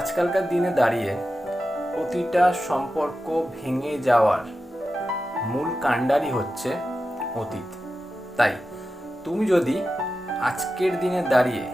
আজকালকার দিনে দাঁড়িয়ে প্রতিটা সম্পর্ক ভেঙে যাওয়ার মূল কাণ্ডারই হচ্ছে অতীত। তাই তুমি যদি আজকের দিনে দাঁড়িয়ে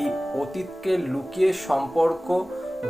এই অতীতকে লুকিয়ে সম্পর্ক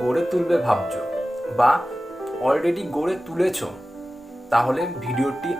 গড়ে তুলবে ভাবছ বা অলরেডি গড়ে তুলেছ, তাহলে ভিডিওটি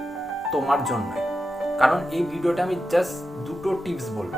তোমার জন্যই। কারণ এই ভিডিওটা আমি জাস্ট দুটো টিপস বলব।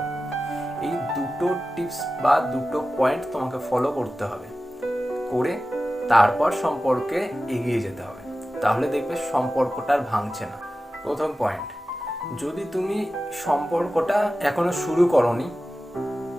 এই দুটো টিপস বা দুটো পয়েন্ট তোমাকে ফলো করতে হবে। করে তারপর সম্পর্কে এগিয়ে যেতে হবে। তাহলে দেখবে সম্পর্কটা আর ভাঙছে না। প্রথম পয়েন্ট যদি তুমি সম্পর্কটা এখনও শুরু করনি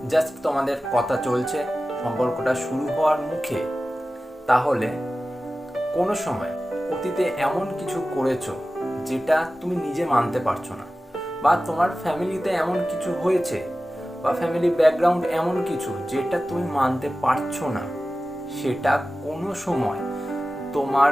জাস্ট তোমাদের কথা চলছে, সম্পর্কটা শুরু হওয়ার মুখে, তাহলে কোনো সময় অতীতে এমন কিছু করেছ যেটা তুমি নিজে মানতে পারছ না, বা তোমার ফ্যামিলিতে এমন কিছু হয়েছে, বা ফ্যামিলি ব্যাকগ্রাউন্ড এমন কিছু যেটা তুমি মানতে পারছ না সেটা কোনো সময় তোমার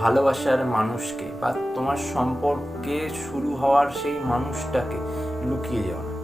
ভালোবাসার মানুষকে বা তোমার সম্পর্কে শুরু হওয়ার সেই মানুষটাকে লুকিয়ে যাও না।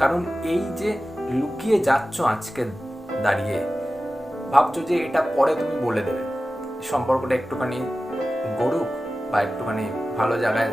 কারণ এই যে লুকিয়ে যাচ্ছ আজকে দাঁড়িয়ে, ভাবছ যে এটা পরে তুমি বলে দেবে। সম্পর্কটা একটুখানি গড়ুক বা একটুখানি ভালো জায়গায়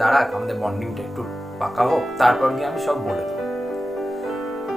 দাঁড়াক, আমাদের বন্ডিংটা একটু পাকা হোক, তারপর গিয়ে আমি সব বলে দেবো।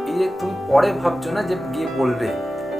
এই যে তুমি পরে ভাবছ না যে গিয়ে বলবে?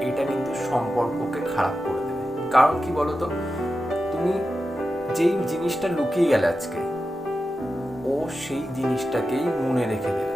এটা কিন্তু সম্পর্ককে খারাপ করে দেবে। কারণ কি বলতো? তুমি যেই জিনিসটা লুকিয়ে গেলে আজকে, ও সেই জিনিসটাকেই মনে রেখে দেবে।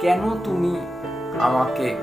কেন তুমি আমাকে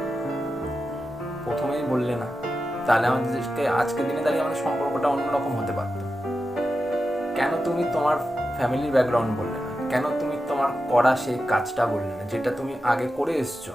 প্রথমেই বললে না? তাহলে আমাদেরকে আজকের দিনে দাঁড়িয়ে আমাদের সম্পর্কটা অন্যরকম হতে পারত। কেন তুমি তোমার ফ্যামিলির ব্যাকগ্রাউন্ড বললে না? কেন তুমি তোমার করা সেই কাজটা বললে না? যেটা তুমি আগে করে এসছো,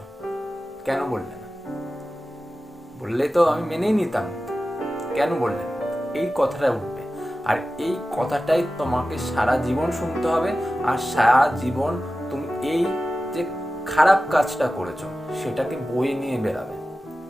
কেন বললে না? বললে তো আমি মেনেই নিতাম। কেন বললে? না? এই কথাটা উঠবে। আর এই কথাটাই তোমাকে সারা জীবন শুনতে হবে। আর সারা জীবন তুমি এই যে খারাপ কাজটা করেছ, সেটাকে বয়ে নিয়ে বেরাবে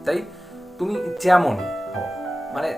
তাই তুমি যেমন হও মানে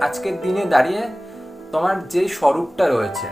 আজকের দিনে দাঁড়িয়ে তোমার যে স্বরূপটা রয়েছে,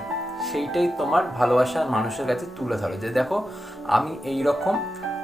সেইটাই তোমার ভালোবাসার মানুষের কাছে তুলে ধরে যে দেখো, আমি এই রকম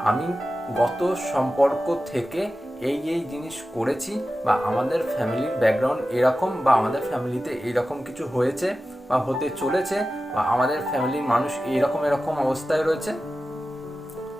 আমি গত সম্পর্ক থেকে এই এই জিনিস করেছি বা আমাদের ফ্যামিলির ব্যাকগ্রাউন্ড এরকম বা আমাদের ফ্যামিলিতে এইরকম কিছু হয়েছে বা হতে চলেছে বা আমাদের ফ্যামিলির মানুষ এইরকম এরকম অবস্থায় রয়েছে,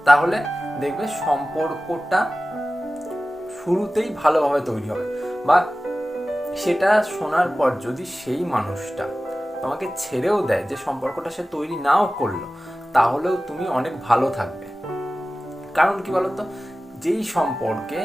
তাহলে দেখবে সম্পর্কটা শুরুতেই ভালোভাবে তৈরি হবে বা সেটা শোনার পর যদি সেই মানুষটা তোমাকে ছেড়েও দেয় যে সম্পর্কটা সে তৈরি নাও করল, তাহলেও তুমি অনেক ভালো থাকবে। কারণ কি বলতো? যেই সম্পর্কে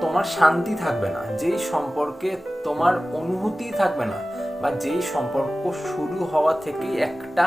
তোমার শান্তি থাকবে না, যেই সম্পর্কে তোমার অনুভূতি থাকবে না, বা যেই সম্পর্ক শুরু হওয়া থেকেই একটা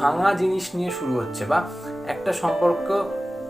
ভাঙা জিনিস নিয়ে শুরু হচ্ছে, বা একটা সম্পর্ক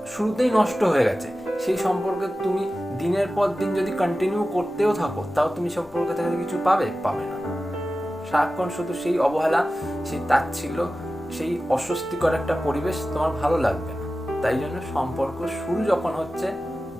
শুরুতেই নষ্ট হয়ে গেছে, সেই সম্পর্কে তুমি দিনের পর দিন যদি কন্টিনিউ করতেও থাকো, তাও তুমি সম্পর্ক থেকে কিছু পাবে? পাবে না। সারাক্ষণ শুধু সেই অবহেলা, সেই তাচ্ছিল্য, সেই অস্বস্তিকর একটা পরিবেশ তোমার ভালো লাগবে তাই জন্য সম্পর্ক শুরু যখন হচ্ছে,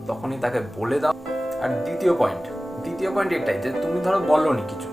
তখনই তাকে বলে দাও। আর দ্বিতীয় পয়েন্ট দ্বিতীয় পয়েন্ট এটাই যে তুমি ধরো বলনি কিছু,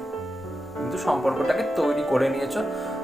কিন্তু সম্পর্কটাকে তৈরি করে নিয়েছো,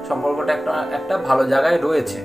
সম্পর্কটা একটা একটা ভালো জায়গায় রয়েছে।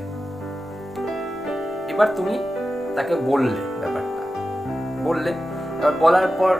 এবার তুমি তাকে বললে ব্যাপারটা, বললে, এবার বলার পর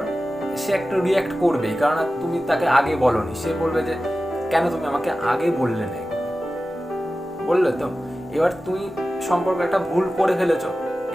সে একটু রিয়াক্ট করবেই কারণ তুমি তাকে আগে বলনি। সে বলবে যে, কেন তুমি আমাকে আগে বললে না এগুলো?" বললে তো এবার তুমি সম্পর্কে একটা ভুল করে ফেলেছ।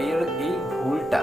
এই এই ভুলটা।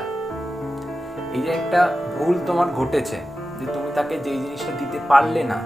এই যে একটা ভুল তোমার ঘটেছে, যে তুমি তাকে যেই জিনিসটা দিতে পারলে না,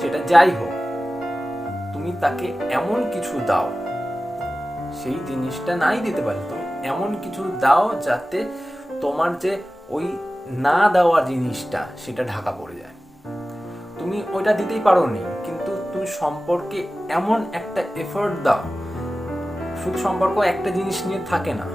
সেটা যাই হোক, তুমি তাকে এমন কিছু দাও, সেই জিনিসটা নাই দিতে পারলে তুমি, এমন কিছু দাও যাতে তোমার যে ওই না দেওয়া জিনিসটা, সেটা ঢাকা পড়ে যায়। তুমি ওইটা দিতেই পারো নি কিন্তু তুমি সম্পর্কে এমন একটা এফোর্ট দাও শুধু সম্পর্ক একটা জিনিস নিয়ে থাকে না।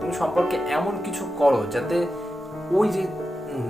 তুমি সম্পর্কে এমন কিছু করো যাতে ওই যে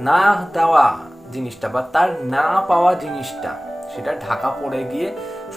না দেওয়া জিনিসটা বা তার না পাওয়া জিনিসটা, সেটা ঢাকা পড়ে গিয়ে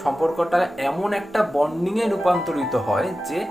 সম্পর্কটা এমন একটা বন্ডিংয়ে রূপান্তরিত হয় যে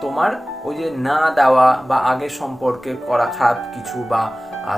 তোমার ওই যে না দেওয়া বা আগের সম্পর্কে করা খারাপ কিছু বা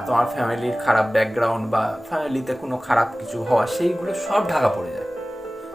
তোমার ফ্যামিলির খারাপ ব্যাকগ্রাউন্ড বা ফ্যামিলিতে কোনো খারাপ কিছু হওয়া, সেইগুলো সব ঢাকা পড়ে যায়।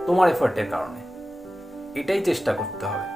তোমার এফর্টের কারণে। এটাই চেষ্টা করতে হবে।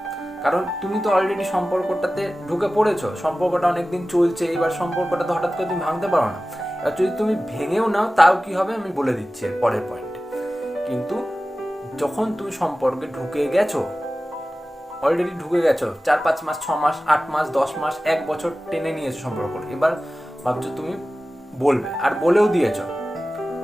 কারণ তুমি তো অলরেডি সম্পর্কটাতে ঢুকে পড়েছো, সম্পর্কটা অনেকদিন চলছে, এবার সম্পর্কটা তো হঠাৎ করে তুমি ভাঙতে পারো না। আর যদি তুমি ভেঙেও নাও, তাও কি হবে আমি বলে দিচ্ছি পরের পয়েন্টে কিন্তু যখন তুমি সম্পর্কে ঢুকে গেছো অলরেডি ঢুকে গেছো, চার, পাঁচ মাস, ছ মাস, আট মাস, দশ মাস, এক বছর টেনে নিয়েছো সম্পর্ক এবার ভাবছ তুমি বলবে, আর বলেও দিয়েছ,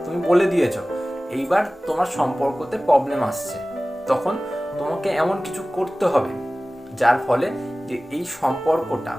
তুমি বলে দিয়েছ, এইবার তোমার সম্পর্কতে প্রবলেম আসছে। তখন তোমাকে এমন কিছু করতে হবে যার ফলে যে এই সম্পর্কটা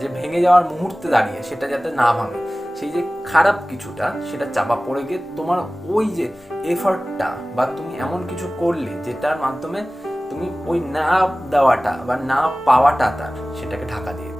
যে ভেঙে যাওয়ার মুহূর্তে দাঁড়িয়ে সেটা যাতে না ভাঙে, সেই যে খারাপ কিছুটা সেটা চাপা পড়ে গিয়ে তোমার ওই যে এফার্টটা বা তুমি এমন কিছু করলে যেটার মাধ্যমে তুমি ওই না দেওয়াটা বা না পাওয়াটা তার সেটাকে ঢাকা দিয়ে।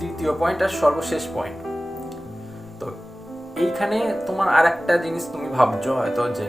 তৃতীয় পয়েন্ট আর সর্বশেষ পয়েন্ট তো এইখানে তোমার আর একটা জিনিস তুমি ভাবছ হয়তো যে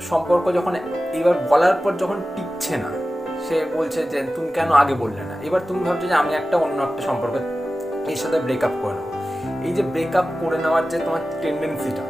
সম্পর্ক যখন এবার বলার পর যখন টিকছে না সে বলছে যে তুমি কেন আগে বললে না? এবার তুমি ভাবছ যে আমি একটা অন্য একটা সম্পর্ক এর সাথে ব্রেকআপ করে নেব। এই যে ব্রেকআপ করে নেওয়ার যে তোমার টেন্ডেন্সিটা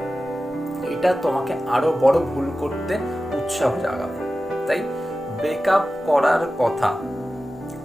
এটা তোমাকে আরও বড় ভুল করতে উৎসাহ জাগাবে। তাই ব্রেকআপ করার কথা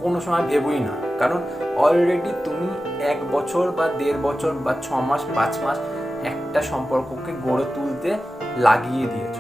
কোনো সময় ভেবই না। কারণ অলরেডি তুমি এক বছর বা দেড় বছর বা ছ মাস, পাঁচ মাস একটা সম্পর্ককে গড়ে তুলতে লাগিয়ে দিয়েছ।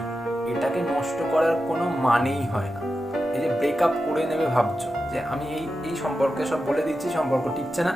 এটাকে নষ্ট করার কোনো মানেই হয় না। এই যে ব্রেকআপ করে নেবে ভাবছ যে আমি এই এই সম্পর্কে সব বলে দিচ্ছি, সম্পর্ক টিকছে না।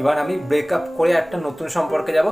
এবার আমি ব্রেকআপ করে একটা নতুন সম্পর্কে যাব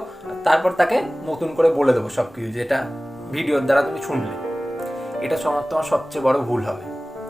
তারপর তাকে নতুন করে বলে দেবো সব কিছু যেটা ভিডিওর দ্বারা তুমি শুনলে। এটা তোমার সবচেয়ে বড় ভুল হবে।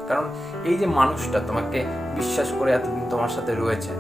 কারণ এই যে মানুষটা তোমাকে বিশ্বাস করে এতদিন তোমার সাথে রয়েছে,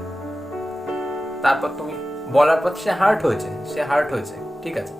তারপর তুমি বলার পর সে হার্ট হয়েছে, সে হার্ট হয়েছে, ঠিক আছে?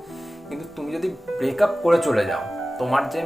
কিন্তু তুমি যদি ব্রেকআপ করে চলে যাও, তোমার যে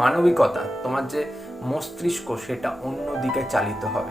মানবিকতা, তোমার যে মস্তিষ্ক সেটা অন্য দিকে চালিত হবে।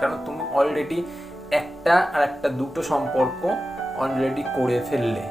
কারণ তুমি অলরেডি একটা আর একটা দুটো সম্পর্ক অলরেডি করে ফেললে।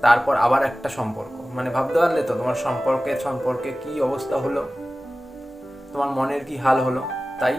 তারপর আবার একটা সম্পর্ক। মানে ভাবতে পারলে তো তোমার সম্পর্কে সম্পর্কে কি অবস্থা হলো? তোমার মনের কি হাল হলো? তাই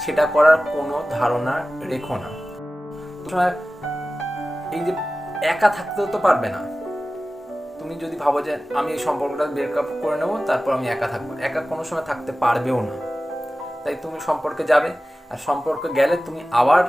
সেটা করার কোনো ধারণা রেখো না। তোমার এই যে একা থাকতেও তো পারবে না। তুমি যদি ভাবো যে আমি এই সম্পর্কটা ব্রেকআপ করে নেব, তারপর আমি একা থাকব। একা কোনো সময় থাকতে পারবেও না। তাই তুমি সম্পর্কে যাবে, আর সম্পর্কে গেলে তুমি আবার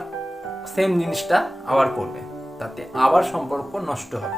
সেম জিনিসটা আবার করবে। তাতে আবার সম্পর্ক নষ্ট হবে।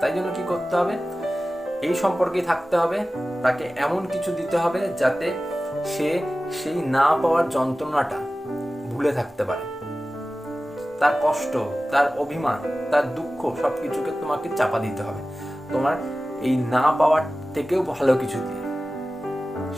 তাই জন্য কি করতে হবে? এই সম্পর্কেই থাকতে হবে, তাকে এমন কিছু দিতে হবে যাতে সে সেই না পাওয়ার যন্ত্রণাটা ভুলে থাকতে পারে। তার কষ্ট, তার অভিমান, তার দুঃখ সব কিছুকে তোমাকে চাপা দিতে হবে। তোমার এই না পাওয়ার থেকেও ভালো কিছু দিয়ে।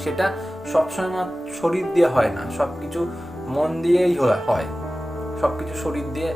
সেটা সবসময় শরীর দিয়ে হয় না সব কিছু মন দিয়েই হয় সব কিছু শরীর দিয়ে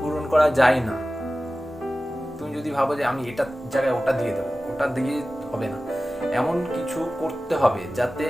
পূরণ করা যায় না। তুমি যদি ভাবো যে আমি এটা জায়গায় ওটা দিয়ে দেবো, ওটা দিয়ে হবে না। এমন কিছু করতে হবে যাতে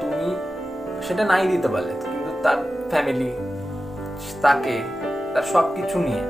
তুমি সেটা নাই দিতে পারলে, কিন্তু তার ফ্যামিলি তাকে, তার সব কিছু নিয়ে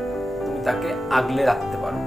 তুমি তাকে আগলে রাখতে পারো।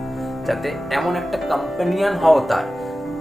যাতে এমন একটা কম্পানিয়ান হও তার,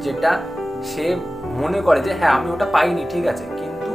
যেটা সে মনে করে যে হ্যাঁ আমি ওটা পাইনি, ঠিক আছে। কিন্তু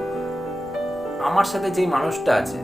আমার সাথে যেই মানুষটা আছে,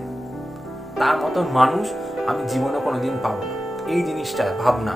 তার মতন মানুষ আমি জীবনে কোনোদিন পাবো না। এই জিনিসটা, ভাবনা,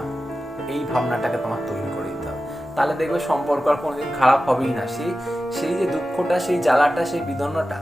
এই ভাবনাটাকে তোমার তৈরি করে দিতে হবে। তাহলে দেখবে সম্পর্ক আর কোনোদিন খারাপ হবেই না। সেই সেই যে দুঃখটা, সেই জ্বালাটা, সেই বিদন্নটা,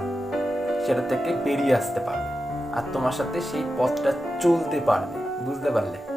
সেটা থেকে বেরিয়ে আসতে পারবে। আর তোমার সাথে সেই পথটা চলতে পারবে। বুঝতে পারলে?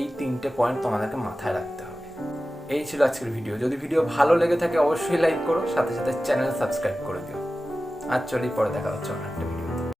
এই তিনটে পয়েন্ট তোমাদেরকে মাথায় রাখতে হবে। এই ছিল আজকের ভিডিও যদি ভিডিও ভালো লেগে থাকে, অবশ্যই লাইক করো, সাথে সাথে চ্যানেল সাবস্ক্রাইব করে দিও। আর চলি, পরে দেখা হচ্ছে অন্য